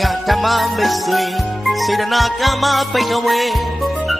မိတ်ဆွေစေတနာကမ္မပိတ်ကဝဲ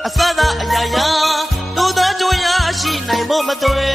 အစသာအရာရာသူသာကြွရရှိနိုင်ဖို့မသွေ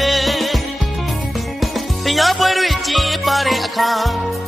တရားပွဲတွေကြည်ပါတဲ့အခါ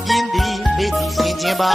ယင်းဒီမေ့ဒီစင်ခြင်းပါ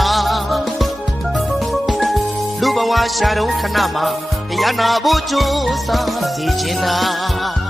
လူဘဝရှာတော့ခဏမှာတရားနာဖို့ကြိုးစားစီခြင်းသာ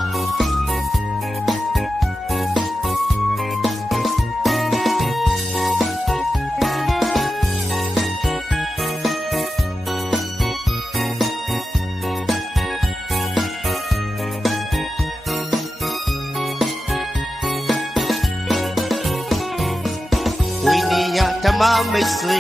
မ္မမိတ်ဆွေ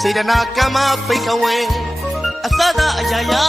စေတနာကမ္မပိတ်ကဝဲအစသာအရာရာ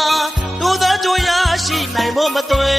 သူသာကြွရရှိနိုင်ဖို့မသွေ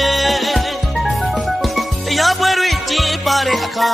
တရားပွဲတွေကြည်ပါတဲ့အခါ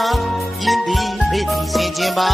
ယင်းဒီမေ့ဒီစင်ခြင်းပါ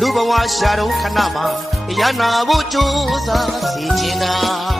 လူဘဝရှာတော့ခဏမှာတရားနာဖို့ကြိုးစားစီခြင်းသာ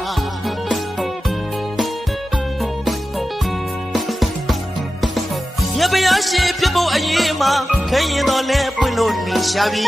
အရေးမှာခရင်တော်လဲပွင့်လို့နေရှာပြီ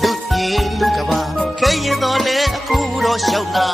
လူပြေလူကဘာခရင်တော်လဲအခုတော့ရှောက်လာ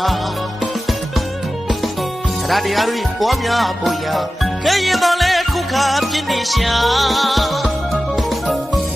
သရတရားတွေပွားများဖို့ရခရင်တော်လဲခုခါပြင်းနေရှာ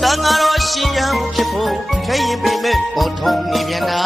တန်ဃာတော်ရှင်ရန်ဖြစ်ဖို့ခရင်ပေမဲ့ပေါ်ထုံနေပြန်တာ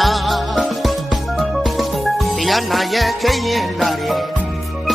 တရားနာရဲ့ခရင်လာတဲ့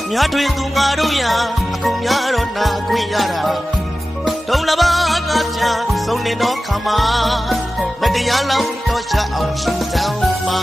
မြတ်တွေသူငါတို့ရာအခုများတော့နာ ခွင့်ရတာဒုံလဘာငါချဆုံးနေတော့ခါမှာမတရားလောက်တော့ချအောင်ရှူတောင်းမှာ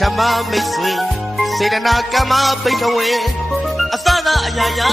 ဓမ္မမိတ်ဆွေစေတနာကမ္မပိတ်ကဝေအစသာအရာရာ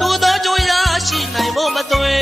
သူသောကြိုးရရှိနိုင်ဖို့မသွေ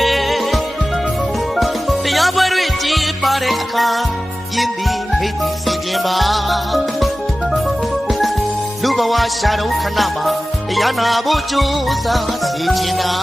တရားပွဲတွေကြည်ပါတဲ့အခါယင်းဒီမိတ်ဒီစီခြင်းပါလူဘဝရှာတော့ခဏမှာတရားနာဖို့ကြိုးစားစီခြင်းသာ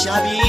ရှာပြီ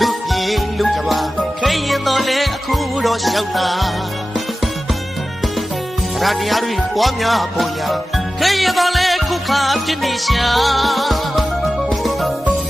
လူပြေလူကဘာခရင်တော်လဲအခုတော့ရှောက်လာရတရားတွေပွားများဖို့ရခရင်တော်လဲခုခါဖြစ်နေရှာ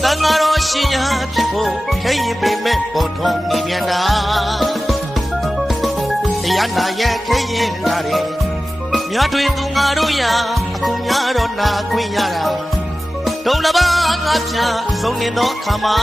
တန်ဃာတော်ရှင်ညာဖြစ်ဖို့ခရင်ပေမဲ့ပေါ်ထုံနေပြန်တာတရားနာရဲ့ခရင်လာတယ်မြတ်တွေသူငါတို့ရာအခုများတော့နာခွင့်ရတာ ဒုံလဘာငါဖြာဆုံးနေတော့ခါမှာ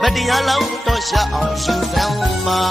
မတရားလောက်တော့ရှာအောင်ရှူတောင်းမှာ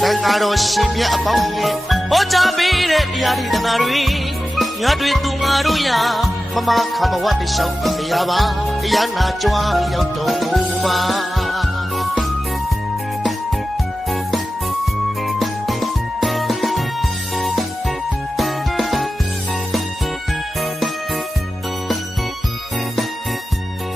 တန်ဃာတော်ရှင်မြတ်အပေါင်းရဲ့ဟောကြားပေးတဲ့တရားဒီသနာတွေမြတ်တွေသူငါတို့ရာမမခမဝတ်တရှောင်းတရားပါတရားနာကြွားရောက်တော်မူပါ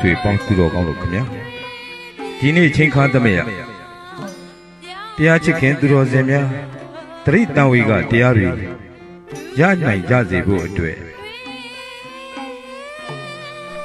ဆွေပေါင်းသူတော်ကောင်းတို့ခင်ဗျာဒီနေ့ချင်းခါသမယတရားချစ်ခင်သူတော်စင်များတရိတံဝေကတရားတွေရနိုင်ကြစေဖို့အတွက်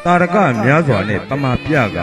တာရကများစွာနဲ့တမပြက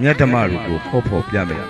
မြတ်ဓမ္မတို့ကိုဟောဖို့ပြမယ်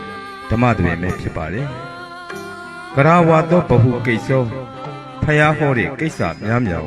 ဓမ္မတွေပဲဖြစ်ပါတယ်ကရာဝါသောဘဟုကိစ္စဖယားဟောတဲ့ကိစ္စများများ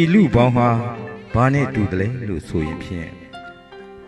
ဤလူပေါင်းဟာဘာနဲ့တူတယ်လဲလို့ဆိုရင်ဖြင့်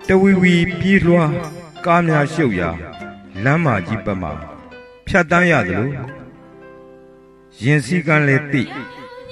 တဝီဝီပြေးလွှားကားများရှုပ်ရာလမ်းမကြီးပတ်မှာဖြတ်တန်းရသလိုရင်စည်းကမ်းလည်းသိ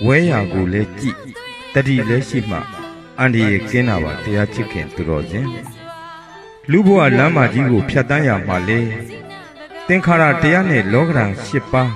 ဝဲရာကိုလည်းကြည့်တတိလည်းရှိမှအန္တရာယ်ကင်းတာပါတရားချစ်ခင်သူတော်စင်လူဘဝလမ်းမကြီးကိုဖြတ်တန်းရမှာလေသင်္ခါရတရားနဲ့လောကဓာတ်၈ပါး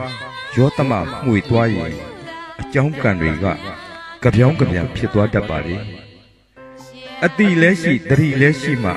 ရောသမမှုေသွားရင်အကြောင်းကံတွေကကြပြောင်းကြပြန်ဖြစ်သွားတတ်ပါလေ အတိလည်းရှိတတိလည်းရှိမှ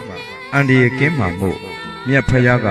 အန္တရာယ်ကင်းမှာမို့မြတ်ဖယားက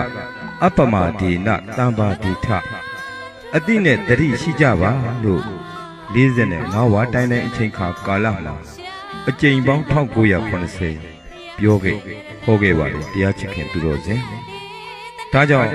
အပ္ပမဒေနတံပါတိထအတိနဲ့တတိရှိကြပါလို့45ဝါတိုင်းတိုင်းအချိန်ခါကာလမှာအကြိမ်ပေါင်း1980ပြောခဲ့ဟောခဲ့ပါလေတရားချစ်ခင်သူတော်စင်ဒါကြောင့်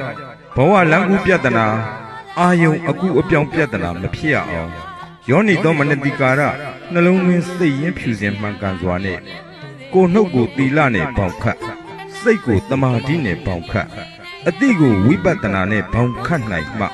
ဘဝလမ်းကူးပြဿနာအာယုံအကူအပြောင်းပြဿနာမဖြစ်ရအောင်ယောနီသောမနတိကာရနှလုံးသွင်းစိတ်ရင်းဖြူစင်မှန်ကန်စွာနဲ့ ကိုယ်နှုတ်ကိုတီလနဲ့ပေါင်ခတ်စိတ်ကိုတမာတိနဲ့ပေါင်ခတ်အတိကိုဝိပဿနာနဲ့ပေါင်ခတ်နိုင်မှ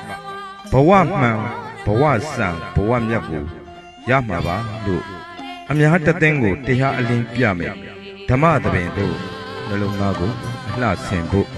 ဘဝမှန်ဘဝစံဘဝမြတ်ကိုရမှာပါလို့အများတသင်းကိုတရားအလင်းပြမယ်ဓမ္မသဘင်တို့နှလုံးသားကိုအလှဆင်ဖို့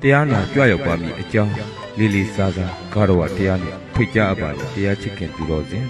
တရားနာကြွရောက်ပါမည်အကြောင်းလေးလေးစားစားကာရဝတရားနဲ့ဖိတ်ကြားအပ်ပါတရားချစ်ခင်သူတော်စင်